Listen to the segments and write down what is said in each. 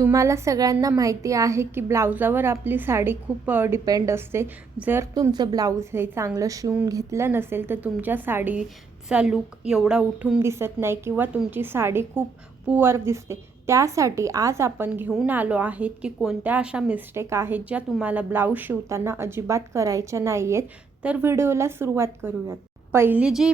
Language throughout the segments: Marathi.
तुम्हाला सगळ्यांना माहिती आहे की ब्लाउजावर आपली साडी खूप डिपेंड असते. जर तुमचं ब्लाऊज हे चांगलं शिवून घेतलं नसेल तर तुमच्या साडीचा लूक एवढा उठून दिसत नाही किंवा तुमची साडी खूप पुअर दिसते. त्यासाठी आज आपण घेऊन आलो आहेत की कोणत्या अशा मिस्टेक आहेत ज्या तुम्हाला ब्लाऊज शिवताना अजिबात करायच्या नाही आहेत तर व्हिडिओला सुरुवात करूयात. पहिली जी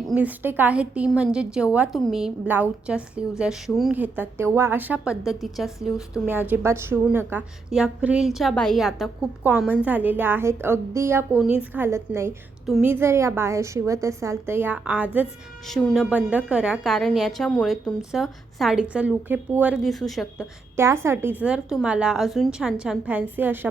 मिस्टेक आहे ती म्हणजे जेव्हा तुम्ही ब्लाऊजच्या स्लीव्ज या शिवून घेतात तेव्हा अशा पद्धतीच्या स्लीव्ज तुम्ही अजिबात शिवू नका. या फ्रिलच्या बाई आता खूप कॉमन झालेल्या आहेत. अगदी या कोणीच घालत नाही. तुम्ही जर या बाया शिवत असाल तर या आजच शिवणं बंद करा कारण याच्यामुळे तुमचं साडीचं लुक हे पुअर दिसू शकतं. त्यासाठी जर तुम्हाला अजून छान छान फॅन्सी अशा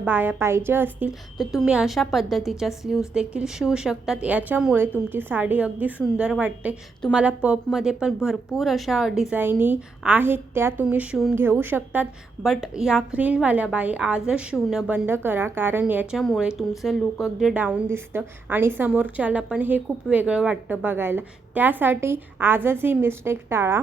बाया पाहिजे असतील तर तुम्ही अशा पद्धतीच्या स्लीव्ज देखील शिवू शकतात. याच्यामुळे तुमची साडी अगदी सुंदर वाटते. तुम्हाला पपमध्ये पण भरपूर अशा डिझाईनी आहेत त्या तुम्ही शिवून घेऊ शकतात. बट या फ्रीलवाल्या बाई आजच शिवणं बंद करा कारण याच्यामुळे तुमचं लुक अगदी डाऊन दिसतं. आणि समोरच्याला पण हे खूप वेगळं वाटतं बघायला. त्यासाठी आजच ही मिस्टेक टाळा.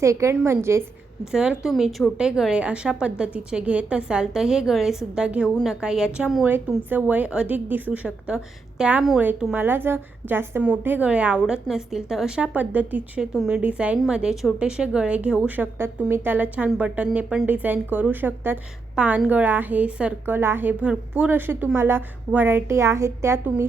सेकंड म्हणजेच जर तुम्ही छोटे गळे अशा पद्धतीचे घेत असाल तर हे गळेसुद्धा घेऊ नका. याच्यामुळे तुमचं वय अधिक दिसू शकतं. त्यामुळे तुम्हाला जर जास्त मोठे गळे आवडत नसतील तर अशा पद्धतीचे तुम्ही डिझाईनमध्ये छोटेसे गळे घेऊ शकतात. तुम्ही त्याला छान बटनने पण डिझाईन करू शकतात. पानगळा आहे सर्कल आहे भरपूर असे तुम्हाला व्हरायटी आहेत. त्या तुम्ही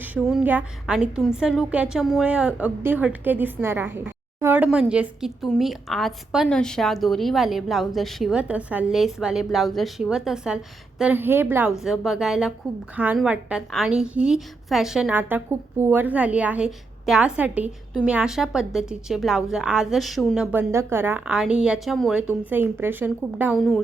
शिवून घ्या आणि तुमचं लूक याच्यामुळे अगदी हटके दिसणार आहे. थर्ड म्हणजेच की तुम्ही आज पण अशा दोरीवाले ब्लाउजं शिवत असाल लेसवाले ब्लाउजं शिवत असाल तर हे ब्लाउजं बघायला खूप घाण वाटतात. आणि ही फॅशन आता खूप पुअर झाली आहे. त्यासाठी तुम्ही अशा पद्धतीचे ब्लाउजं आजच शिवणं बंद करा आणि याच्यामुळे तुमचं इम्प्रेशन खूप डाऊन होऊ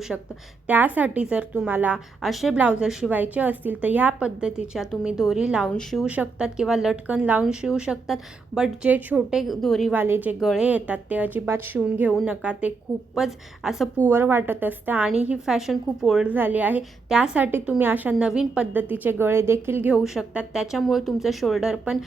शकतं. त्यासाठी जर तुम्हाला असे ब्लाऊज शिवायचे असतील तर ह्या पद्धतीच्या तुम्ही दोरी लावून शिवू शकतात किंवा लटकन लावून शिवू शकतात. बट जे छोटे दोरीवाले जे गळे येतात ते अजिबात शिवून घेऊ नका. ते खूपच असं पुअर वाटत असतं आणि ही फॅशन खूप ओल्ड झाली आहे. त्यासाठी तुम्ही अशा नवीन पद्धतीचे गळे देखील घेऊ शकतात. त्याच्यामुळे तुमचं शोल्डर पण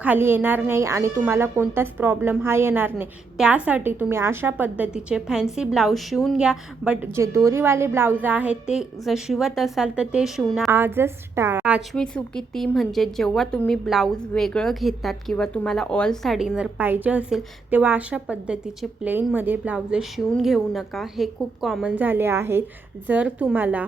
खाली येणार नाही आणि तुम्हाला कोणताच प्रॉब्लेम हा येणार नाही. त्यासाठी तुम्ही अशा पद्धतीचे फॅन्सी ब्लाऊज शिवून घ्या. बट जे दोरीवाले ब्लाऊज आहेत ते जर शिवत असाल तर ते शिवणं आजच टाळा. पाचवी चुकी ती म्हणजे जेव्हा तुम्ही ब्लाऊज वेगळं घेतात किंवा तुम्हाला ऑल साडी जर पाहिजे असेल तेव्हा अशा पद्धतीचे प्लेनमध्ये ब्लाऊज शिवून घेऊ नका. हे खूप कॉमन झाले आहेत. जर तुम्हाला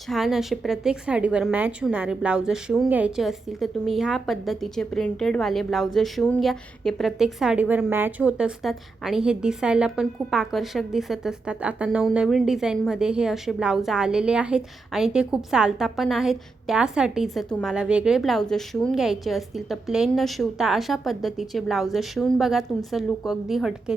छान असे प्रत्येक साडीवर मॅच होणारे ब्लाउजं शिवून घ्यायचे असतील तर तुम्ही ह्या पद्धतीचे प्रिंटेडवाले ब्लाउजं शिवून घ्या. हे प्रत्येक साडीवर मॅच होत असतात आणि हे दिसायला पण खूप आकर्षक दिसत असतात. आता नवनवीन डिझाईनमध्ये हे असे ब्लाउज आलेले आहेत आणि ते खूप चालता पण आहेत. त्यासाठी जर तुम्हाला वेगळे ब्लाउजं शिवून घ्यायचे असतील तर प्लेन न शिवता अशा पद्धतीचे ब्लाउजं शिवून बघा. तुमचं लुक अगदी हटके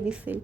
दिसेल.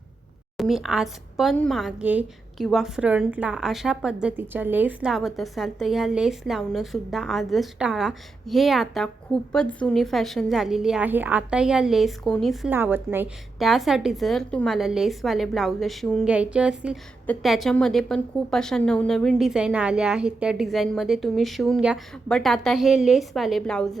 तुम्ही आज पण मागे किंवा फ्रंटला अशा पद्धतीच्या लेस लावत असाल तर ह्या लेस लावणंसुद्धा आजच टाळा. हे आता खूपच जुनी फॅशन झालेली आहे. आता या लेस कोणीच लावत नाही. त्यासाठी जर तुम्हाला लेसवाले ब्लाऊज शिवून घ्यायचे असतील तर त्याच्यामध्ये पण खूप अशा नवनवीन डिझाईन आल्या आहेत. त्या डिझाईनमध्ये तुम्ही शिवून घ्या. बट आता हे लेसवाले ब्लाऊज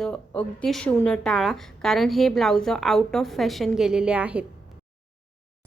अगदी शिवणं टाळा कारण हे ब्लाऊज आउट ऑफ फॅशन गेलेले आहेत.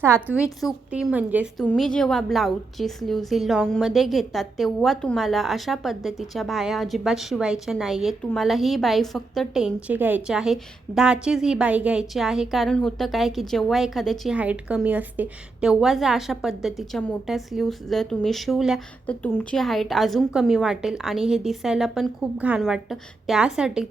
सातवी चूक ती म्हणजेच तुम्ही जेव्हा ब्लाऊजची स्लीव्ज ही लॉंगमध्ये घेतात तेव्हा तुम्हाला अशा पद्धतीच्या बाया अजिबात शिवायच्या नाही आहे तुम्हाला ही बाई फक्त टेनची घ्यायची आहे दहाचीच ही बाई घ्यायची आहे. कारण होतं काय की जेव्हा एखाद्याची हाईट कमी असते तेव्हा जर अशा पद्धतीच्या मोठ्या स्लीव्स जर तुम्ही शिवल्या तर तुमची हाईट अजून कमी वाटेल आणि हे दिसायला पण खूप घाण वाटतं. त्यासाठी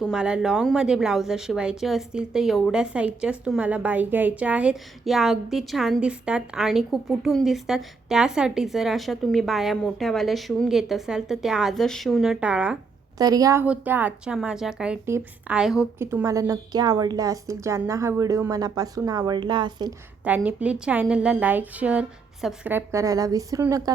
तुम्हाला लॉंगमध्ये ब्लाऊज शिवायचे असतील तर एवढ्या साईजच्याच तुम्हाला बाई घ्यायच्या आहेत. या अगदी छान छान दिसतात आणि खूप उठून दिसतात. त्यासाठी जर अशा तुम्ही बाया मोठ्यावाल्या शिवून घेत असाल तर त्या आजच शिवणं टाळा. तर या होत्या आजच्या माझ्या काही टिप्स. आय होप की तुम्हाला नक्की आवडल्या असतील. ज्यांना हा व्हिडिओ मनापासून आवडला असेल त्यांनी प्लीज चॅनलला लाईक शेअर सबस्क्राईब करायला विसरू नका.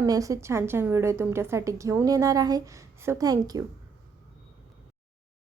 मी असे छान छान व्हिडिओ तुमच्यासाठी घेऊन येणार आहे. So thank you.